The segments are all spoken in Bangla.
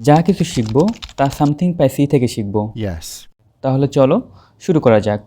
যা কিছু শিখব তা সামথিং প্যাসি থেকে শিখব। Yes. তাহলে চলো শুরু করা যাক।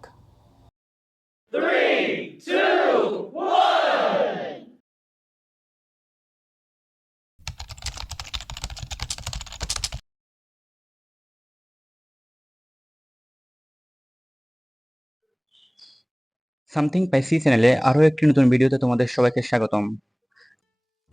সামথিং পাইসি চ্যানেলে আরও একটি নতুন ভিডিওতে তোমাদের সবাইকে স্বাগতম।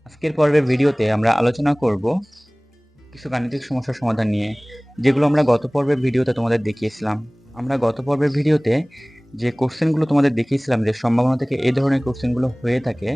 আজকের পর্বের ভিডিওতে আমরা আলোচনা করব কিছু গাণিতিক সমস্যার সমাধান নিয়ে, যেগুলো আমরা গত পর্বের ভিডিওতে তোমাদের দেখিয়েছিলাম। আমরা গত পর্বের ভিডিওতে যে কোশ্চেনগুলো তোমাদের দেখিয়েছিলাম, যে সম্ভাবনা থেকে এই ধরনের কোশ্চেনগুলো হয়ে থাকে,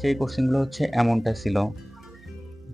সেই কোশ্চেনগুলো হচ্ছে এমনটা ছিল।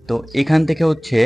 তো এখান থেকে হচ্ছে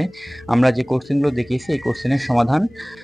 আমরা যে কোশ্চেনগুলো দেখিয়েছি, এই কোশ্চেনের সমাধান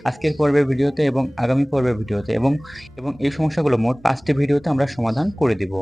আজকের পর্বের ভিডিওতে এবং আগামী পর্বের ভিডিওতে এবং এবং এই সমস্যাগুলো মোট পাঁচটি ভিডিওতে আমরা সমাধান করে দেব।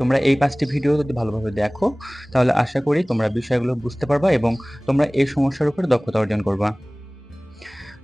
তোমরা এই পাঁচটি ভিডিও যদি ভালোভাবে দেখো, তাহলে আশা করি তোমরা বিষয়গুলো বুঝতে পারবা এবং তোমরা এই সমস্যার উপরে দক্ষতা অর্জন করবা।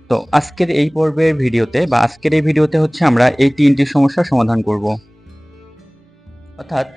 তো আজকের এই পর্বের ভিডিওতে বা আজকের এই ভিডিওতে হচ্ছে আমরা এই তিনটি সমস্যার সমাধান করব। অর্থাৎ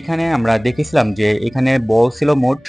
এখানে আমরা দেখেছিলাম যে এখানে বল ছিল মোট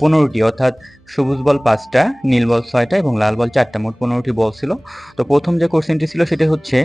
পনেরোটি। অর্থাৎ সবুজ বল পাঁচটা, নীল বল ছয়টা এবং লাল বল চারটা, মোট পনেরোটি বল ছিল। তো প্রথম যে কোশ্চেনটি ছিল সেটা হচ্ছে,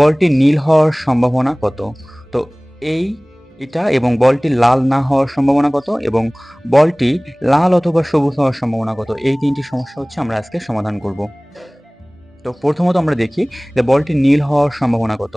বলটি নীল হওয়ার সম্ভাবনা কত? তো এই এটা এবং বলটি লাল না হওয়ার সম্ভাবনা কত এবং বলটি লাল অথবা সবুজ হওয়ার সম্ভাবনা কত? এই তিনটি সমস্যা হচ্ছে আমরা আজকে সমাধান করব। তো প্রথমত আমরা দেখি যে বলটি নীল হওয়ার সম্ভাবনা কত।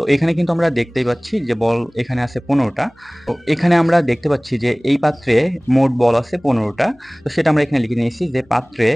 তো এখানে কিন্তু আমরা দেখতেই পাচ্ছি যে বল এখানে আছে পনেরোটা। তো এখানে আমরা দেখতে পাচ্ছি যে এই পাত্রে মোট বল আছে পনেরোটা। তো সেটা আমরা এখানে লিখে নিয়েছি যে পাত্রে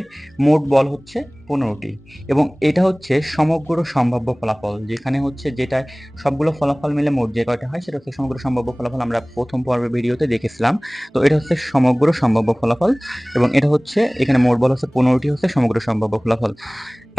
মোট বল হচ্ছে পনেরোটি। এবং এটা হচ্ছে সমগ্র সম্ভাব্য ফলাফল, যেখানে হচ্ছে যেটা সবগুলো ফলাফল মিলে মোট যে কয়টা হয় সেটা হচ্ছে সমগ্র সম্ভাব্য ফলাফল আমরা প্রথম পর্বের ভিডিওতে দেখেছিলাম। তো এটা হচ্ছে সমগ্র সম্ভাব্য ফলাফল এবং এটা হচ্ছে এখানে মোট বল হচ্ছে পনেরোটি হচ্ছে সমগ্র সম্ভাব্য ফলাফল।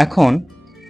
এখন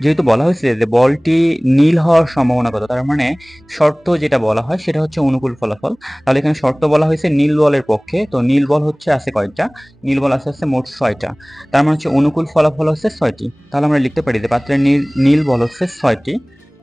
যেহেতু বলা হয়েছে যে বলটি নীল হওয়ার সম্ভাবনা কত, তার মানে শর্ত যেটা বলা হয় সেটা হচ্ছে অনুকূল ফলাফল। তাহলে এখানে শর্ত বলা হয়েছে নীল বলের পক্ষে, তো নীল বল হচ্ছে আছে কয়টা? নীল বল আছে হচ্ছে মোট ছয়টা। তার মানে হচ্ছে অনুকূল ফলাফল হচ্ছে ছয়টি। তাহলে আমরা লিখতে পারি যে পাত্রে নীল নীল বল হচ্ছে ছয়টি।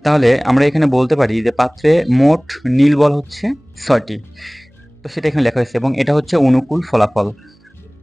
তাহলে আমরা এখানে বলতে পারি যে পাত্রে মোট নীল বল হচ্ছে ছয়টি। তো সেটা এখানে লেখা হয়েছে এবং এটা হচ্ছে অনুকূল ফলাফল।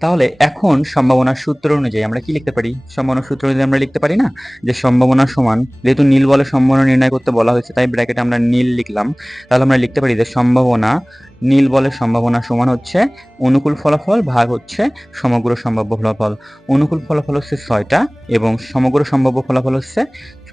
তাহলে এখন সম্ভাবনার সূত্র অনুযায়ী আমরা কি লিখতে পারি? সম্ভাবনার সূত্র অনুযায়ী আমরা লিখতে পারি না? যে সম্ভাবনা সমান, যেহেতু নীল বলে সম্ভাবনা নির্ণয় করতে বলা হয়েছে, তাই ব্র্যাকেটে আমরা নীল লিখলাম। তাহলে আমরা লিখতে পারি যে সম্ভাবনা নীল বলের সম্ভাবনা সমান হচ্ছে, অনুকূল ফলাফল ভাগ হচ্ছে সমগ্র সম্ভাব্য ফলাফল। অনুকূল ফলাফল হচ্ছে ছয়টা এবং সমগ্র সম্ভাব্য ফলাফল হচ্ছে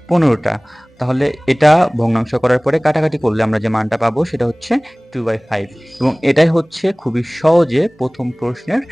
পনেরোটা। তাহলে এটা ভগ্নাংশ করার পরে কাটাকাটি করলে আমরা যে মানটা পাবো সেটা হচ্ছে টু বাই ফাইভ এবং এটাই হচ্ছে খুবই সহজে প্রথম প্রশ্নের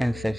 অ্যান্সার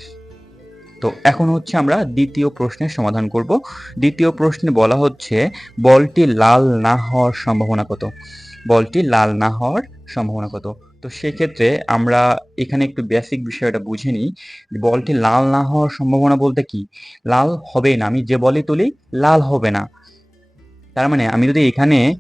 তো এখন হচ্ছে আমরা দ্বিতীয় প্রশ্নের সমাধান করব। দ্বিতীয় প্রশ্নে বলা হচ্ছে, বলটি লাল না হওয়ার সম্ভাবনা কত? বলটি লাল না হওয়ার সম্ভাবনা কত? তো সেক্ষেত্রে আমরা এখানে একটু বেসিক বিষয়টা বুঝে নিই। বলটি লাল না হওয়ার সম্ভাবনা বলতে কি? লাল হবে না, আমি যে বলই তুলি, লাল হবে না। তার মানে আমি যদি এখানে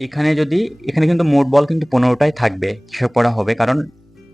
এখানে যদি, এখানে কিন্তু মোট বল কিন্তু পনেরোটাই থাকবে হিসাব করা হবে। কারণ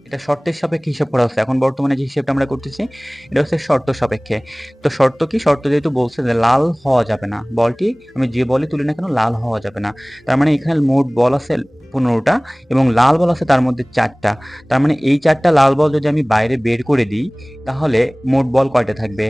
এটা শর্তের সাপেক্ষে হিসাব করা হচ্ছে। এখন বর্তমানে যে হিসাবটা আমরা করতেছি, এটা হচ্ছে শর্ত সাপেক্ষে। তো শর্ত কি? শর্ত যেহেতু বলছে যে লাল হওয়া যাবে না বলটি, আমি যে বলে তুলি না কেন, লাল হওয়া যাবে না। তার মানে এখানে মোট বল আছে পনেরোটা এবং লাল বল আছে তার মধ্যে চারটা। তার মানে এই চারটা লাল বল যদি আমি বাইরে বের করে দিই, তাহলে মোট বল কয়টা থাকবে?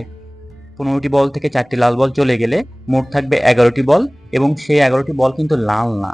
পনেরোটি বল থেকে চারটি লাল বল চলে গেলে মোট থাকবে এগারোটি বল এবং সেই এগারোটি বল কিন্তু লাল না।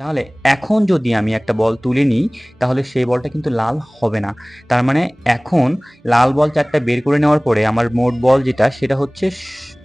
তাহলে এখন যদি আমি একটা বল তুলে নিই, তাহলে সেই বলটা কিন্তু লাল হবে না। তার মানে এখন লাল বল চারটা বের করে নেওয়ার পরে আমার মোট বল যেটা, সেটা হচ্ছে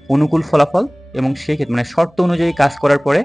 অনুকূল ফলাফল এবং সেই ক্ষেত্রে মানে শর্ত অনুযায়ী কাজ করার পরে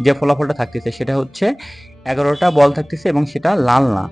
যে ফলাফলটা থাকতেছে, সেটা হচ্ছে এগারোটা বল থাকতেছে এবং সেটা লাল না।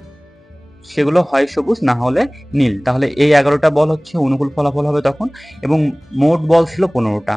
সেগুলো হয় সবুজ, না হলে নীল। তাহলে এই এগারোটা বল হচ্ছে অনুকূল ফলাফল হবে তখন এবং মোট বল ছিল পনেরোটা।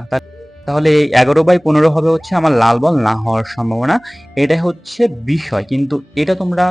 তাহলে এগারো বাই পনেরো হবে হচ্ছে আমার লাল বল না হওয়ার সম্ভাবনা। এটা হচ্ছে বিষয়, কিন্তু এটা তোমরা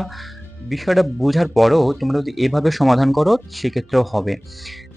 বিষয়টা বোঝার পরেও তোমরা যদি এভাবে সমাধান করো, সেক্ষেত্রেও হবে।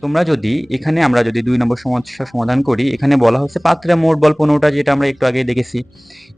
তোমরা যদি এখানে আমরা যদি দুই নম্বর সমস্যা সমাধান করি, এখানে বলা হচ্ছে পাত্রে মোট বল পনেরোটা, যেটা আমরা একটু আগে দেখেছি।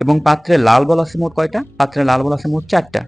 এবং পাত্রে লাল বল আছে মোট কয়টা? পাত্রে লাল বল আছে মোট চারটা।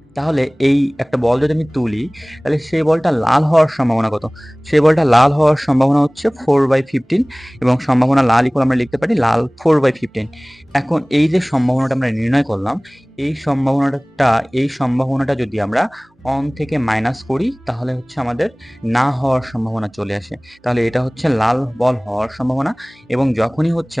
তাহলে এই একটা বল যদি আমি তুলি, তাহলে সেই বলটা লাল হওয়ার সম্ভাবনা কত? সেই বলটা লাল হওয়ার সম্ভাবনা হচ্ছে ফোর বাই ফিফটিন এবং সম্ভাবনা লাল ইকুয়াল আমরা লিখতে পারি লাল ফোর বাই ফিফটিন এখন এই যে সম্ভাবনাটা আমরা নির্ণয় করলাম এই সম্ভাবনাটা এই সম্ভাবনাটা যদি আমরা অন থেকে মাইনাস করি, তাহলে হচ্ছে আমাদের না হওয়ার সম্ভাবনা চলে আসে। তাহলে এটা হচ্ছে লাল বল হওয়ার সম্ভাবনা এবং যখনই হচ্ছে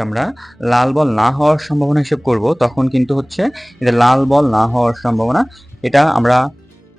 আমরা লাল বল না হওয়ার সম্ভাবনা হিসেব করব, তখন কিন্তু হচ্ছে এটা লাল বল না হওয়ার সম্ভাবনা। এটা আমরা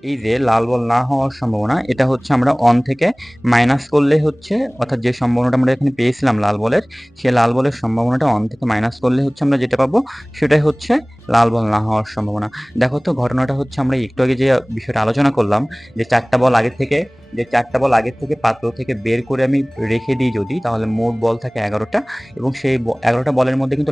এই যে লাল বল না হওয়ার সম্ভাবনা, এটা হচ্ছে আমরা অন থেকে মাইনাস করলে হচ্ছে, অর্থাৎ যে সম্ভাবনাটা আমরা এখানে পেয়েছিলাম লাল বলের সে লাল বলের সম্ভাবনাটা অন থেকে মাইনাস করলে হচ্ছে আমরা যেটা পাবো, সেটাই হচ্ছে লাল বল না হওয়ার সম্ভাবনা। দেখো তো ঘটনাটা হচ্ছে আমরা একটু আগে যে বিষয়টা আলোচনা করলাম, যে চারটা বল আগে থেকে যে চারটা বল আগের থেকে পাত্র থেকে বের করে আমি রেখে দিই যদি, তাহলে মোট বল থাকে এগারোটা এবং সেই এগারোটা বলের মধ্যে কিন্তু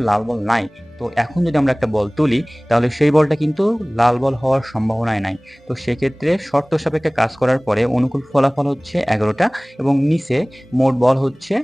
লাল বল নাই। তো এখন যদি আমরা একটা বল তুলি, তাহলে সেই বলটা কিন্তু লাল বল হওয়ার সম্ভাবনায় নাই। তো সেক্ষেত্রে শর্ত সাপেক্ষে কাজ করার পরে অনুকূল ফলাফল হচ্ছে এগারোটা এবং নিচে মোট বল হচ্ছে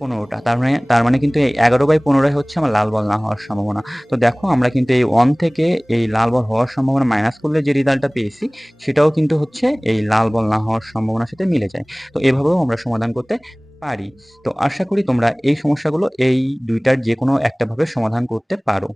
পনেরোটা। তার মানে তার মানে কিন্তু এই এগারো বাই পনেরোই হচ্ছে আমার লাল বল না হওয়ার সম্ভাবনা। তো দেখো, আমরা কিন্তু এই ওয়ান থেকে এই লাল বল হওয়ার সম্ভাবনা মাইনাস করলে যে রেজাল্টটা পেয়েছি, সেটাও কিন্তু হচ্ছে এই লাল বল না হওয়ার সম্ভাবনার সাথে মিলে যায়। তো এভাবেও আমরা সমাধান করতে পারি। তো আশা করি তোমরা এই সমস্যাগুলো এই দুইটার যে কোনো একটাভাবে সমাধান করতে পারো।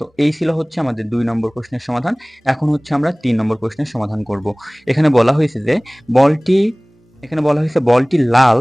তো এই ছিল হচ্ছে আমাদের দুই নম্বর প্রশ্নের সমাধান। এখন হচ্ছে আমরা তিন নম্বর প্রশ্নের সমাধান করব। এখানে বলা হয়েছে যে বলটি, এখানে বলা হয়েছে বলটি লাল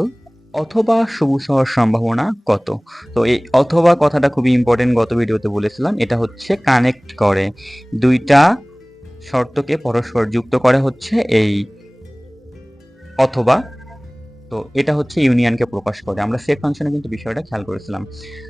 অথবা সবুজ হওয়ার সম্ভাবনা কত? তো এই অথবা কথাটা খুবই ইম্পর্টেন্ট গত ভিডিওতে বলেছিলাম, এটা হচ্ছে কানেক্ট করে। দুইটা শর্তকে পরস্পর যুক্ত করে হচ্ছে এই অথবা তো এটা হচ্ছে ইউনিয়নকে প্রকাশ করে। আমরা সেক ফাংশনে কিন্তু বিষয়টা খেয়াল করেছিলাম।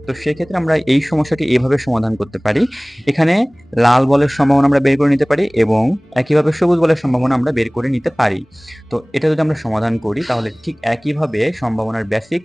তো সেক্ষেত্রে আমরা এই সমস্যাটি এভাবে সমাধান করতে পারি। এখানে লাল বলের সম্ভাবনা আমরা বের করে নিতে পারি এবং একইভাবে সবুজ বলের সম্ভাবনা আমরা বের করে নিতে পারি। তো এটা যদি আমরা সমাধান করি, তাহলে ঠিক একইভাবে সম্ভাবনার বেসিক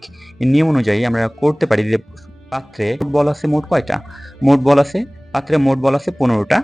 নিয়ম অনুযায়ী আমরা করতে পারি যে পাত্রে বল আছে মোট কয়টা? মোট বল আছে, পাত্রে মোট বল আছে পনেরোটা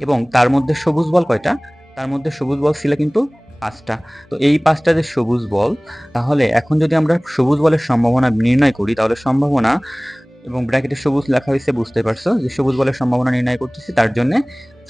এবং তার মধ্যে সবুজ বল কয়টা? তার মধ্যে সবুজ বল ছিল কিন্তু পাঁচটা। তো এই পাঁচটা যে সবুজ বল, তাহলে এখন যদি আমরা সবুজ বলের সম্ভাবনা নির্ণয় করি, তাহলে সম্ভাবনা এবং ব্র্যাকেটে সবুজ লেখা হয়েছে, বুঝতে পারছ? যে সবুজ বলের সম্ভাবনা নির্ণয় করতেছি, তার জন্য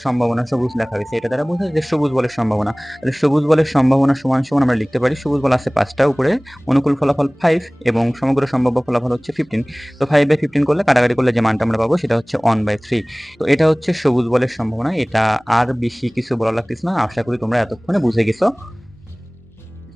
সম্ভাবনা সবুজ লেখা হয়েছে। এটা দ্বারা বোঝা যে সবুজ বলের সম্ভাবনা। তাহলে সবুজ বলের সম্ভাবনা সমান সমান আমরা লিখতে পারি। সবুজ বল আছে পাঁচটা, উপরে অনুকূল ফলাফল ফাইভ এবং সমগ্র সম্ভাব্য ফলাফল হচ্ছে ফিফটিন তো ফাইভ বাই ফিফটিন করলে কাটাকাটি করলে যে মানটা আমরা পাবো সেটা হচ্ছে ওয়ান বাই থ্রি তো এটা হচ্ছে সবুজ বলের সম্ভাবনা। এটা আর বেশি কিছু বলা লাগতেছে না। আশা করি তোমরা এতক্ষণে বুঝে গেছো।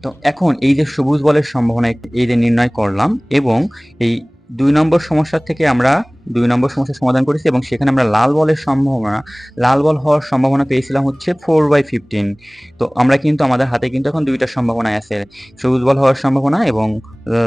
তো এখন এই যে সবুজ বলের সম্ভাবনা, এই যে নির্ণয় করলাম এবং এই দুই নম্বর সমস্যা থেকে আমরা দুই নম্বর সমস্যার সমাধান করেছি এবং সেখানে আমরা লাল বলের সম্ভাবনা, লাল বল হওয়ার সম্ভাবনা পেয়েছিলাম হচ্ছে ফোর বাই ফিফটিন তো আমরা কিন্তু আমাদের হাতে কিন্তু এখন দুইটা সম্ভাবনা আছে, সবুজ বল হওয়ার সম্ভাবনা এবং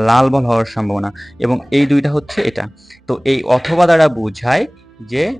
লাল বল হওয়ার সম্ভাবনা এবং এই দুইটা হচ্ছে এটা। তো এই অথবা দ্বারা বোঝায় যে,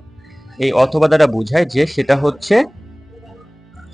এই অথবা দ্বারা বোঝায় যে সেটা হচ্ছে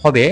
হবে,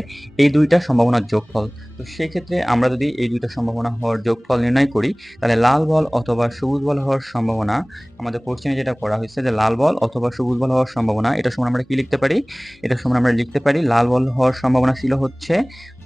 এই দুইটা সম্ভাবনার যোগফল। তো সেই ক্ষেত্রে আমরা যদি এই দুইটা সম্ভাবনা হওয়ার যোগফল নির্ণয় করি, তাহলে লাল বল অথবা সবুজ বল হওয়ার সম্ভাবনা, আমাদের কোশ্চেনে যেটা করা হয়েছে যে লাল বল অথবা সবুজ বল হওয়ার সম্ভাবনা, এটা সমান আমরা কি লিখতে পারি? এটা সমান আমরা লিখতে পারি, লাল বল হওয়ার সম্ভাবনা ছিল হচ্ছে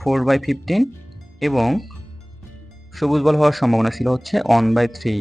ফোর বাই ফিফটিন এবং সবুজ বল হওয়ার সম্ভাবনা ছিল হচ্ছে ওয়ান বাই থ্রি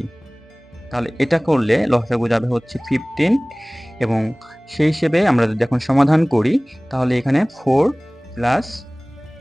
তাহলে এটা করলে লসাগু যাবে হচ্ছে ফিফটিন এবং সেই হিসেবে আমরা যদি এখন সমাধান করি, তাহলে এখানে ফোর প্লাস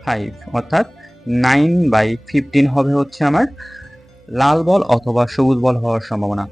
ফাইভ অর্থাৎ নাইন বাই ফিফটিন হবে হচ্ছে আমার লাল বল অথবা সবুজ বল হওয়ার সম্ভাবনা।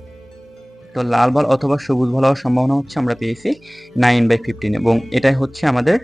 তো লাল বল অথবা সবুজ বল হওয়ার সম্ভাবনা হচ্ছে আমরা পেয়েছি নাইন বাই ফিফটিন এবং এটাই হচ্ছে আমাদের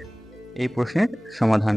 এই প্রশ্নের সমাধান।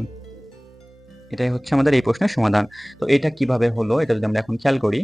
এটাই হচ্ছে আমাদের এই প্রশ্নের সমাধান। তো এটা কীভাবে হলো, এটা যদি আমরা এখন খেয়াল করি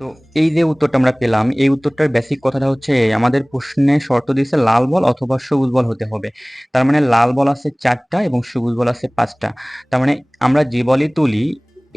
তো এই যে উত্তরটা আমরা পেলাম, এই উত্তরটার বেসিক কথাটা হচ্ছে, আমাদের প্রশ্নে শর্ত দিয়েছে লাল বল অথবা সবুজ বল হতে হবে। তার মানে লাল বল আছে চারটা এবং সবুজ বল আছে পাঁচটা। তার মানে আমরা যে বলই তুলি,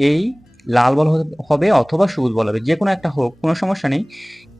এই লাল বল হবে অথবা সবুজ বল হবে যে কোনো একটা হোক, কোনো সমস্যা নেই।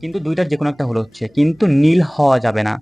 কিন্তু দুইটার যে কোনো একটা হলো হচ্ছে। কিন্তু নীল হওয়া যাবে না।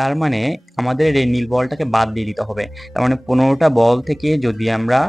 তার মানে আমাদের এই নীল বলটাকে বাদ দিয়ে দিতে হবে। তার মানে পনেরোটা বল থেকে যদি আমরা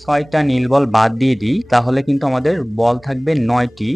ছয়টা নীল বল বাদ দিয়ে দিই, তাহলে কিন্তু আমাদের বল থাকবে নয়টি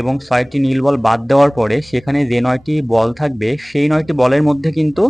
এবং ছয়টি নীল বল বাদ দেওয়ার পরে সেখানে যে নয়টি বল থাকবে, সেই নয়টি বলের মধ্যে কিন্তু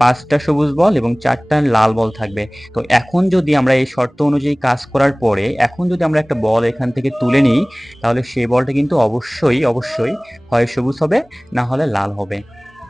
পাঁচটা সবুজ বল এবং চারটা লাল বল থাকবে। তো এখন যদি আমরা এই শর্ত অনুযায়ী কাজ করার পরে, এখন যদি আমরা একটা বল এখান থেকে তুলে নিই, তাহলে সেই বলটা কিন্তু অবশ্যই অবশ্যই হয় সবুজ হবে, না হলে লাল হবে।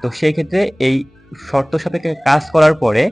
তো সেই ক্ষেত্রে এই শর্ত সাপেক্ষে কাজ করার পরে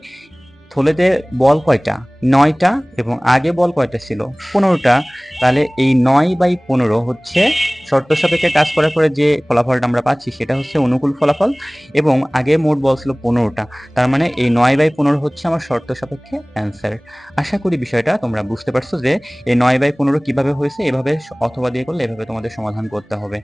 থলেতে বল কয়টা? নয়টা এবং আগে বল কয়টা ছিল? পনেরোটা। তাহলে এই নয় বাই পনেরো হচ্ছে শর্ত সাপেক্ষে কাজ করার পরে যে ফলাফলটা আমরা পাচ্ছি সেটা হচ্ছে অনুকূল ফলাফল এবং আগে মোট বল ছিল পনেরোটা। তার মানে এই নয় বাই পনেরো হচ্ছে আমার শর্ত সাপেক্ষে অ্যান্সার। আশা করি বিষয়টা তোমরা বুঝতে পারছ যে এই নয় বাই পনেরো কীভাবে হয়েছে? এভাবে অথবা দিয়ে করলে এভাবে তোমাদের সমাধান করতে হবে।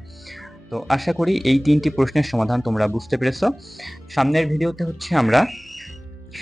তো আশা করি এই তিনটি প্রশ্নের সমাধান তোমরা বুঝতে পেরেছ। সামনের ভিডিওতে হচ্ছে আমরা,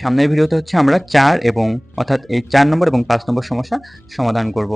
সামনের ভিডিওতে হচ্ছে আমরা চার এবং, অর্থাৎ এই চার নম্বর এবং পাঁচ নম্বর সমস্যা সমাধান করব।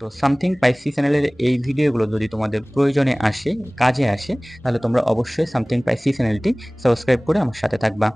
তো সামথিং পাইসি চ্যানেলের এই ভিডিওগুলো যদি তোমাদের প্রয়োজনে আসে, কাজে আসে, তাহলে তোমরা অবশ্যই সামথিং পাইসি চ্যানেলটি সাবস্ক্রাইব করে আমার সাথে থাকবা।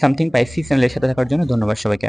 সামথিং পাইসি চ্যানেলের সাথে থাকার জন্য ধন্যবাদ সবাইকে।